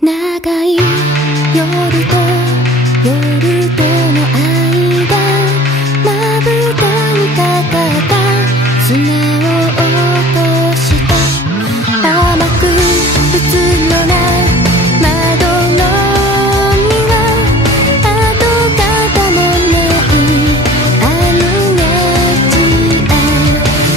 長い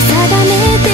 定めて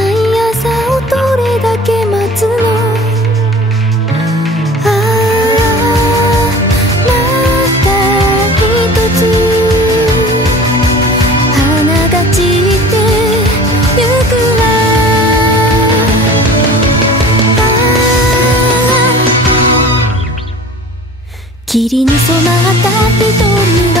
霧に染まった瞳は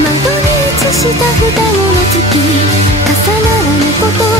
窓に映した双子の月重ならぬこと